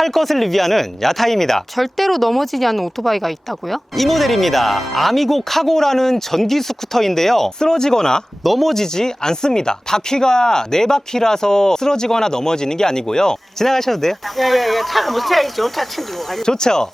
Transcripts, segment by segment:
탈 것을 리뷰하는 야타입니다. 절대로 넘어지지 않는 오토바이가 있다고요? 이 모델입니다. 아미고 카고라는 전기 스쿠터인데요. 쓰러지거나 넘어지지 않습니다. 바퀴가 네 바퀴라서 쓰러지거나 넘어지는 게 아니고요. 지나가셔도 돼요. 야야야 차가 못 차야지 좋은 차 챙기고 가지 좋죠?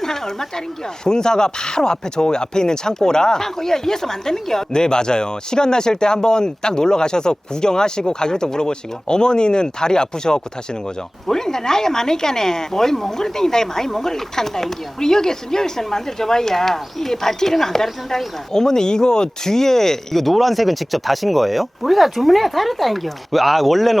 얼마짜린겨? 본사가 바로 앞에 저 앞에 있는 창고라. 창고. 야 위에서 만드는겨? 네 맞아요. 시간 나실 때 한번 딱 놀러 가셔서 구경하시고 가격도 물어보시고. 어머니는 다리 아프셔갖고 타시는 거죠? 우리는 나이가 많으니까네. 뭐이 몽골이 댕긴다 많이 몽골이 탄다 인겨. 우리 여기서 여기서는 만들어줘봐야 이 바티 이런 거 안 가르친다 이거. 어머니 이거 뒤에 이거 노란색은 직접 다신 거예요? 우리가 주문해 다르다 인겨. 왜, 아 원래는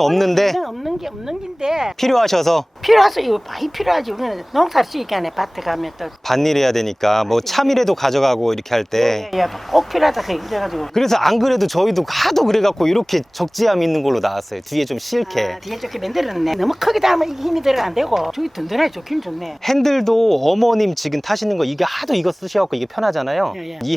없는데? 없는 게 없는 긴데. 필요하셔서? 필요해서 이거 많이 필요하지. 우리는 농사를 지 니까네 밭에 가면 또. 반일 해야 되니까 뭐 참이라도 가져가고 이렇게 할 때. 야, 꼭 필요하다 그래가지고. 그래서 안 그래도 저희도 하도 그래갖고 이렇게 적지함 있는 걸로 나왔어요. 뒤에 좀 실게. 아, 뒤에 좋게 만들었네. 너무 크게 이게 힘이 들어 안 되고. 저기 든든하게 좋긴 좋네. 핸들도 어머님 지금 타시는 거 이게 하도 이거 쓰셔갖고 이게 편하잖아요. 예, 예. 이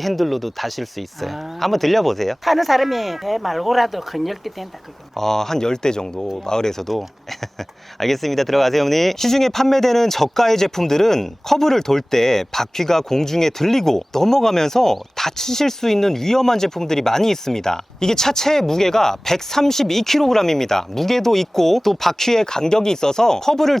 핸들로도 타실 수 있어요. 아. 한번 들려보세요. 타는 사람이 배 말고라도 건열게 된다 그거. 아, 한 10대 정도 마을에서도. 알겠습니다. 들어가세요 어머니. 시중에 판매되는 저가의 제품들은 커브를 돌 때 바퀴가 공중에 들리고 넘어가면서 다치실 수 있는 위험한 제품들이 많이 있습니다. 이게 차체의 무게가 132kg입니다. 무게도 있고 또 바퀴의 간격이 있어서 커브를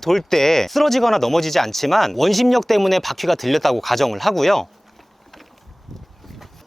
돌 때 쓰러지거나 넘어지지 않지만 원심력 때문에 바퀴가 들렸다고 가정을 하고요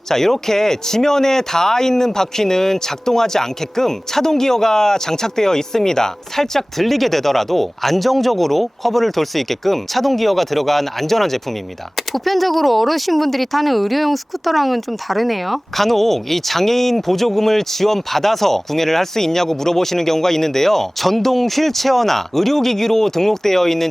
자 이렇게 지면에 닿아 있는 바퀴는 작동하지 않게끔 차동 기어가 장착되어 있습니다. 살짝 들리게 되더라도 안정적으로 커브를 돌 수 있게끔 차동 기어가 들어간 안전한 제품입니다. 보편적으로 어르신분들이 타는 의료용 스쿠터랑은 좀 다르네요. 간혹 이 장애인 보조금을 지원받아서 구매를 할 수 있냐고 물어보시는 경우가 있는데요. 전동 휠체어나 의료기기로 등록되어 있는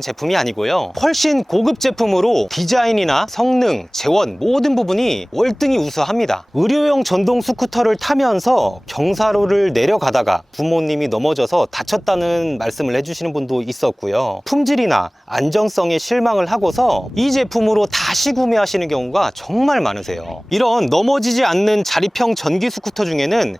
제품이 아니고요. 훨씬 고급 제품으로 디자인이나 성능, 재원 모든 부분이 월등히 우수합니다 의료용 전동 스쿠터를 타면서 경사로를 내려가다가 부모님이 넘어져서 다쳤다는 말씀을 해주시는 분도 있었고요. 품질이나 안정성에 실망을 하고서 이 제품으로 다시 구매하시는 경우가 정말 많으세요. 이런 넘어지지 않는 자립형 전기 스쿠터 중에는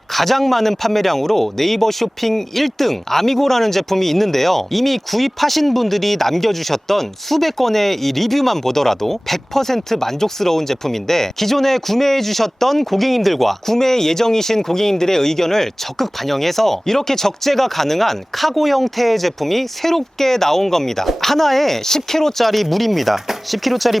가장 많은 판매량으로 네이버 쇼핑 1등 아미고라는 제품이 있는데요. 이미 구입하신 분들이 남겨주셨던 수백 건의 이 리뷰만 보더라도 100% 만족스러운 제품인데 기존에 구매해 주 셨던 고객님들과 구매 예정이신 고객님들의 의견을 적극 반영해서 이렇게 적재가 가능한 카고 형태의 제품이 새롭게 나온 겁니다. 하나에 10kg짜리 물입니다. 10kg짜리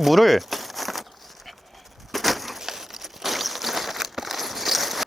물을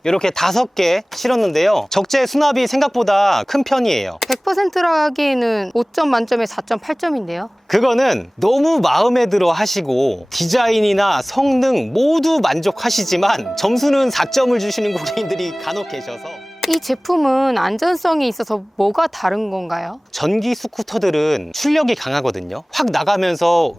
이렇게 다섯 개 실었는데요. 적재 수납이 생각보다 큰 편이에요. 100%라 하기에는 5점 만점에 4.8점인데요. 그거는 너무 마음에 들어 하시고 디자인이나 성능 모두 만족하시지만 점수는 4점을 주시는 고객님들이 간혹 계셔서 이 제품은 안전성이 있어서 뭐가 다른 건가요? 전기 스쿠터들은 출력이 강하거든요. 확 나가면서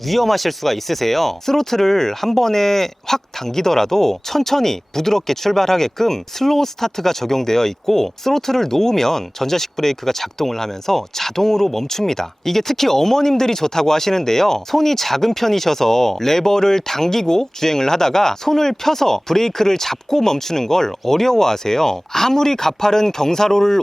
위험하실 수가 있으세요. 스로틀을 한 번에 확 당기더라도 천천히 부드럽게 출발하게끔 슬로우 스타트가 적용되어 있고 스로틀을 놓으면 전자식 브레이크가 작동을 하면서 자동으로 멈춥니다. 이게 특히 어머님들이 좋다고 하시는데요. 손이 작은 편이셔서 레버를 당기고 주행을 하다가 손을 펴서 브레이크를 잡고 멈추는 걸 어려워하세요. 아무리 가 파른 경사로를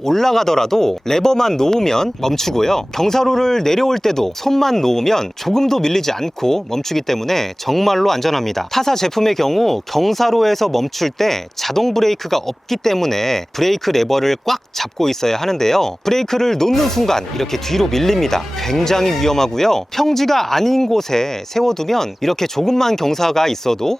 올라가더라도 레버만 놓으면 멈추고요. 경사로를 내려올 때도 손만 놓으면 조금도 밀리지 않고 멈추기 때문에 정말로 안전합니다. 타사 제품의 경우 경사로에서 멈출 때 자동 브레이크가 없기 때문에 브레이크 레버를 꽉 잡고 있어야 하는데요. 브레이크를 놓는 순간 이렇게 뒤로 밀립니다. 굉장히 위험하고요. 평지가 아닌 곳에 세워두면 이렇게 조금만 경사가 있어도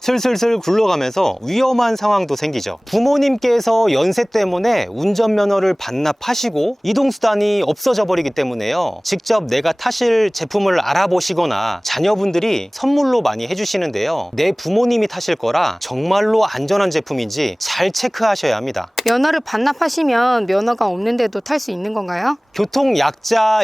슬슬슬 굴러가면서 위험한 상황도 생기죠. 부모님께서 연세 때문에 운전면허를 반납하시고 이동수단이 없어져 버리기 때문에요. 직접 내가 타실 제품을 알아보시거나 자녀분들이 선물로 많이 해주시는데요. 내 부모님이 타실 거라 정말로 안전한 제품인지 잘 체크하셔야 합니다. 면허를 반납하시면 면허가 없는데도 탈 수 있는 건가요? 교통약자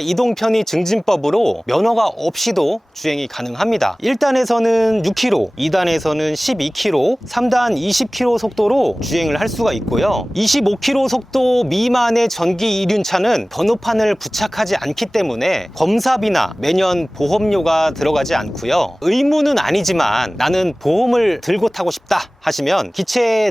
이동편의 증진법으로 면허가 없이도 주행이 가능합니다. 1단에서는 6km, 2단에서는 12km, 3단 20km 속도로 주행을 할 수가 있고요. 25km 속도 미만의 전기 이륜차는 번호판을 부착하지 않기 때문에 검사비나 매년 보험료가 들어가지 않고요. 의무는 아니지만 나는 보험을 들고 타고 싶다 하시면 기체에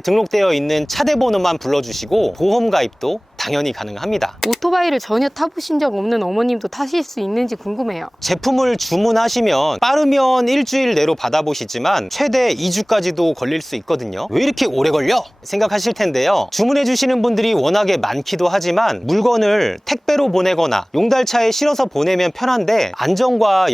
등록되어 있는 차대 번호만 불러주시고 보험 가입도 당연히 가능합니다. 오토바이를 전혀 타보신 적 없는 어머님도 타실 수 있는지 궁금해요. 제품을 주문하시면 빠르면 일주일 내로 받아보시지만 최대 2주까지도 걸릴 수 있거든요. 왜 이렇게 오래 걸려? 생각하실 텐데요. 주문해 주시는 분들이 워낙에 많기도 하지만 물건을 택배로 보내거나 용달차에 실어서 보내면 편한데 안전과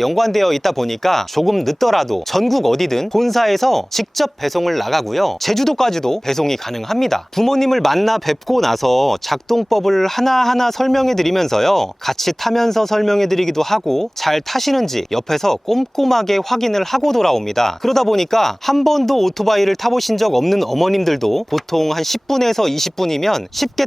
연관되어 있다 보니까 조금 늦더라도 전국 어디든 본사에서 직접 배송을 나가고요. 제주도까지도 배송이 가능합니다. 부모님을 만나 뵙고 나서 작 동법을 하나하나 설명해 드리면서요. 같이 타면서 설명해 드리기도 하고 잘 타시는지 옆에서 꼼꼼하게 확인을 하고 돌아옵니다. 그러다 보니까 한 번도 오토바이를 타보신 적 없는 어머님들도 보통 한 10분에서 20분이면 쉽게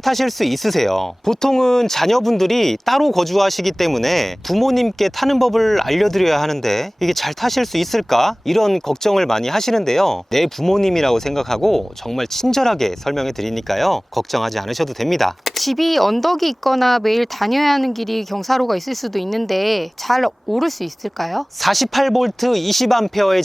타실 수 있으세요. 보통은 자녀분들이 따로 거주하시기 때문에 부모님께 타는 법을 알려드려야 하는데 이게 잘 타실 수 있을까? 이런 걱정을 많이 하시는데요. 내 부모님이라고 생각하고 정말 친절하게 설명해 드리니까요. 걱정하지 않으셔도 됩니다. 집이 언덕이 있거나 매일 다녀야 하는 길이 경사로가 있을 수도 있는데 잘 오를 수 있을까요? 48V 20A의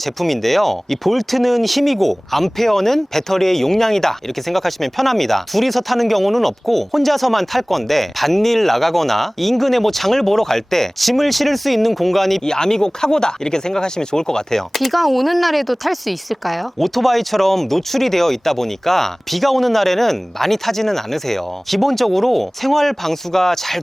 제품인데요. 이 볼트는 힘이고 암페어는 배터리의 용량이다. 이렇게 생각하시면 편합니다. 둘이서 타는 경우는 없고 혼자서만 탈 건데 반일 나가거나 인근에 뭐 장을 보러 갈 때 짐을 실을 수 있는 공간이 이 아미고 카고다. 이렇게 생각하시면 좋을 것 같아요. 비가 오는 날에도 탈 수 있을까요? 오토바이처럼 노출이 되어 있다 보니까 비가 오는 날에는 많이 타지는 않으세요. 기본적으로 생활 방수가 잘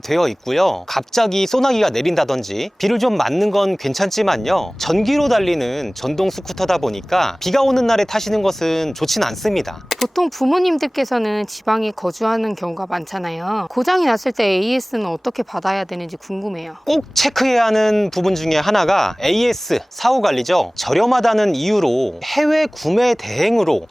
되어 있고요. 갑자기 소나기가 내린다든지 비를 좀 맞는 건 괜찮지만요. 전기로 달리는 전동 스쿠터다 보니까 비가 오는 날에 타시는 것은 좋진 않습니다. 보통 부모님들께서는 지방에 거주하는 경우가 많잖아요. 고장이 났을 때 AS는 어떻게 받아야 되는지 궁금해요. 꼭 체크해야 하는 부분 중에 하나가 AS 사후 관리죠. 저렴하다는 이유로 해외 구매 대행으로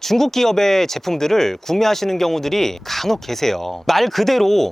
중국 기업의 제품들을 구매하시는 경우들이 간혹 계세요. 말 그대로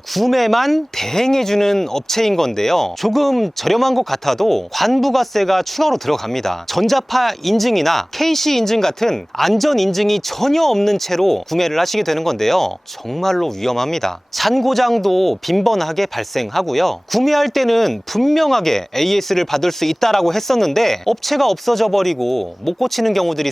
구매만 대행해주는 업체인 건데요. 조금 저렴한 것 같아도 관부가세가 추가로 들어갑니다. 전자파 인증이나 KC 인증 같은 안전 인증이 전혀 없는 채로 구매를 하시게 되는 건데요. 정말로 위험합니다. 잔고장도 빈번하게 발생하고요. 구매할 때는 분명하게 AS를 받을 수 있다라고 했었는데 업체가 없어져 버리고 못 고치는 경우들이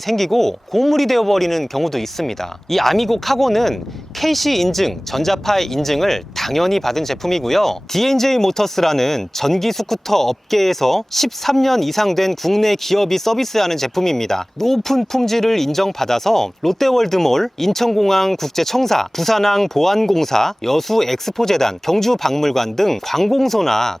생기고 고물이 되어 버리는 경우도 있습니다. 이 아미고 카고는 KC 인증, 전자파 인증 을 당연히 받은 제품이고요. D&J 모터스라는 전기 스쿠터 업계에서 13년 이상 된 국내 기업이 서비스하는 제품입니다. 높은 품질을 인정받아서 롯데월드몰, 인천공항 국제청사, 부산항 보안공사, 여수 엑스포재단, 경주박물관 등 관공서나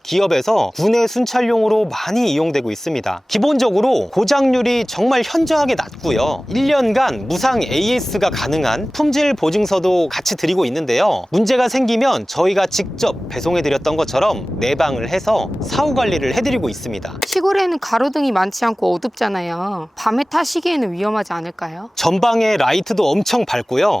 기업에서 국내 순찰용으로 많이 이용되고 있습니다. 기본적으로 고장률이 정말 현저하게 낮고요. 1년간 무상 AS가 가능한 품질 보증서도 같이 드리고 있는데요. 문제가 생기면 저희가 직접 배송해 드렸던 것처럼 내방을 해서 사후 관리를 해드리고 있습니다. 시골에는 가로등이 많지 않고 어둡잖아요. 밤에 타시기에는 위험하지 않을까요? 전방에 라이트도 엄청 밝고요.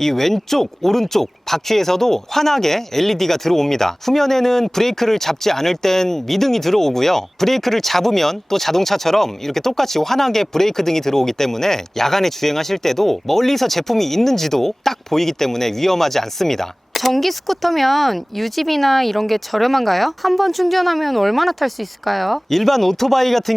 이 왼쪽, 오른쪽 바퀴에서도 환하게 LED가 들어옵니다. 후면에는 브레이크를 잡지 않을 땐 미등이 들어오고요. 브레이크를 잡으면 또 자동차처럼 이렇게 똑같이 환하게 브레이크 등이 들어오기 때문에 야간에 주행하실 때도 멀리서 제품이 있는지도 딱 보이기 때문에 위험하지 않습니다. 전기 스쿠터면 유지비나 이런 게 저렴한가요? 한 번 충전하면 얼마나 탈 수 있을까요? 일반 오토바이 같은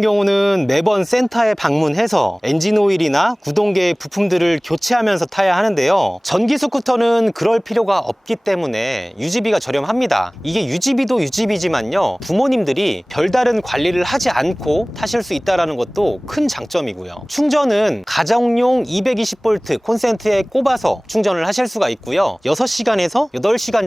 경우는 매번 센터에 방문해서 엔진 오일이나 구동계 부품들을 교체하면서 타야 하는데요. 전기 스쿠터는 그럴 필요가 없기 때문에 유지비가 저렴합니다. 이게 유지비도 유지비지만요. 부모님들이 별다른 관리를 하지 않고 타실 수 있다는 것도 큰 장점이고요. 충전은 가정용 220V 콘센트에 꼽아서 충전을 하실 수가 있고요. 6시간에서 8시간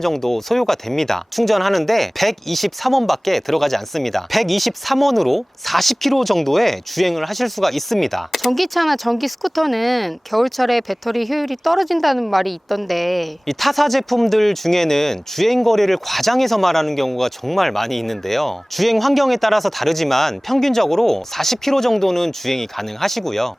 정도 소요가 됩니다. 충전하는데 123원밖에 들어가지 않습니다. 123원으로 40km 정도의 주행을 하실 수가 있습니다. 전기차나 전기 스쿠터는 겨울철에 배터리 효율이 떨어진다는 말이 있던데 이 타사 제품들 중에는 주행 거리를 과장해서 말하는 경우가 정말 많이 있는데요. 주행 환경에 따라서 다르지만 평균적으로 40km 정도는 주행이 가능하시고요.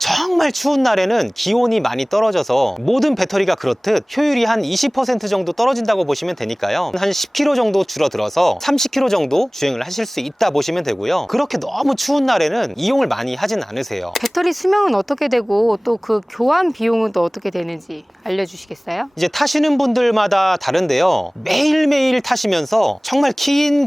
정말 추운 날에는 기온이 많이 떨어져서 모든 배터리가 그렇듯 효율이 한 20% 정도 떨어 진다고 보시면 되니까요. 한 10km 정도 줄어들어서 30km 정도 주행을 하실 수 있다 보시면 되고요. 그렇게 너무 추운 날에는 이용을 많이 하진 않으세요. 배터리 수명은 어떻게 되고 또 그 교환 비용은 또 어떻게 되는지 알려주시겠어요? 이제 타시는 분들마다 다른데요. 매일매일 타시면서 정말 긴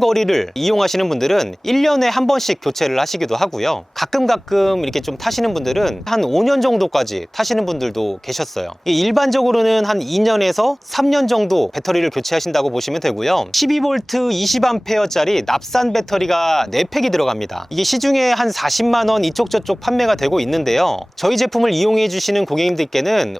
거리를 이용하시는 분들은 1년에 한 번씩 교체를 하시기도 하고요. 가끔 가끔 이렇게 좀 타시는 분들은 한 5년 정도까지 타시는 분들도 계셨어요. 이 일반적으로는 한 2년에서 3년 정도 배터리를 교체하신다고 보시면 되고요. 12V 20A짜리 납산 배터리가 4팩이 들어갑니다. 이게 시중에 한 40만 원 이쪽 저쪽 판매가 되고 있는데요. 저희 제품을 이용해 주시는 고객님들께는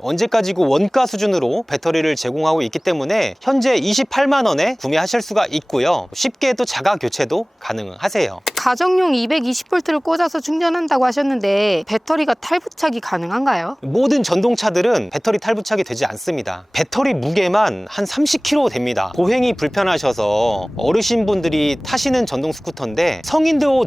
언제까지고 원가 수준으로 배터리를 제공하고 있기 때문에 현재 28만 원에 구매하실 수가 있고요. 쉽게 또 자가 교체도 가능하세요. 가정용 220V를 꽂아서 충전한다고 하셨는데 배터리가 탈부착이 가능한가요? 모든 전동차들은 배터리 탈부착이 되지 않습니다. 배터리 무게만 한 30kg 됩니다. 보행이 불편하셔서 어르신분들이 타시는 전동 스쿠터인데 성인도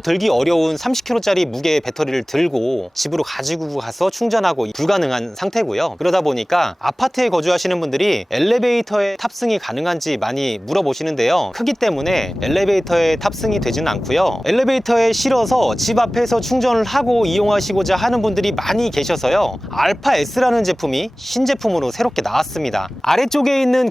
들기 어려운 30kg짜리 무게의 배터리를 들고 집으로 가지고 가서 충전하고 불가능한 상태고요. 그러다 보니까 아파트에 거주하시는 분들이 엘리베이터에 탑승이 가능한지 많이 물어보시는데요. 크기 때문에 엘리베이터에 탑승이 되지는 않고요. 엘리베이터에 실어서 집 앞에서 충전을 하고 이용하시고자 하는 분들이 많이 계셔서요. 알파 S라는 제품이 신제품으로 새롭게 나왔습니다. 아래쪽에 있는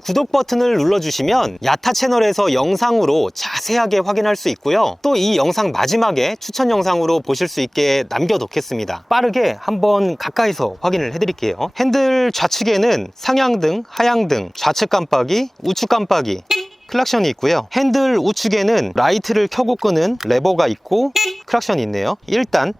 구독 버튼 을 눌러주시면 야타 채널에서 영상으로 자세하게 확인할 수 있고요. 또 이 영상 마지막에 추천 영상으로 보실 수 있게 남겨놓겠습니다. 빠르게 한번 가까이서 확인을 해드릴게요. 핸들 좌측에는 상향등, 하향등, 좌측 깜빡이, 우측 깜빡이, 클락션이 있고요. 핸들 우측에는 라이트를 켜고 끄는 레버가 있고 클락션이 있네요. 1단,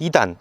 2단,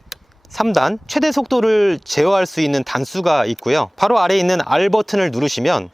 3단 최대 속도를 제어할 수 있는 단수가 있고요. 바로 아래에 있는 R 버튼을 누르시면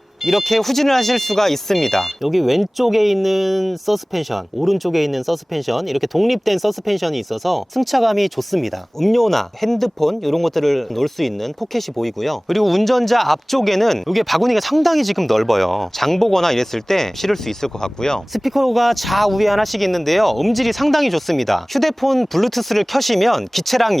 이렇게 후진을 하실 수가 있습니다. 여기 왼쪽에 있는 서스펜션, 오른쪽에 있는 서스펜션, 이렇게 독립된 서스펜션이 있어서 승차감이 좋습니다. 음료나 핸드폰 이런 것들을 놓을 수 있는 포켓이 보이고요. 그리고 운전자 앞쪽에는 이게 바구니가 상당히 지금 넓어요. 장 보거나 이랬을 때 실을 수 있을 것 같고요. 스피커가 좌우에 하나씩 있는데요. 음질이 상당히 좋습니다. 휴대폰 블루투스를 켜시면 기체랑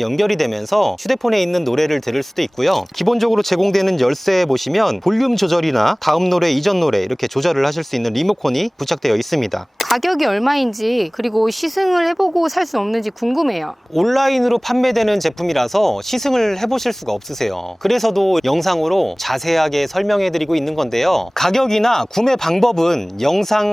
연결이 되면서 휴대폰에 있는 노래를 들을 수도 있고요. 기본적으로 제공되는 열쇠에 보시면 볼륨 조절이나 다음 노래, 이전 노래 이렇게 조절을 하실 수 있는 리모컨이 부착되어 있습니다. 가격이 얼마인지 그리고 시승을 해보고 살 수 없는지 궁금해요. 온라인으로 판매되는 제품이라서 시승을 해보실 수가 없으세요. 그래서도 영상으로 자세하게 설명해 드리고 있는 건데요. 가격이나 구매 방법은 영상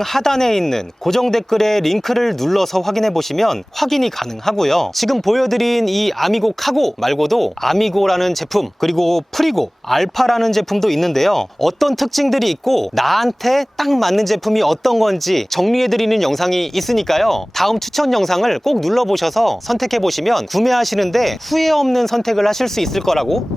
하단에 있는 고정 댓글에 링크를 눌러서 확인해 보시면 확인이 가능하고요. 지금 보여드린 이 아미고 카고 말고도 아미고라는 제품 그리고 프리고 알파라는 제품도 있는데요. 어떤 특징 들이 있고 나한테 딱 맞는 제품이 어떤 건지 정리해 드리는 영상이 있으니까요. 다음 추천 영상을 꼭 눌러보셔서 선택해 보시면 구매하시는데 후회 없는 선택을 하실 수 있을 거라고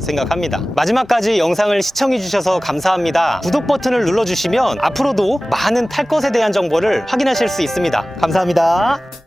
생각합니다. 마지막까지 영상을 시청해 주셔서 감사합니다. 구독 버튼을 눌러주시면 앞으로도 많은 탈 것에 대한 정보를 확인하실 수 있습니다. 감사합니다.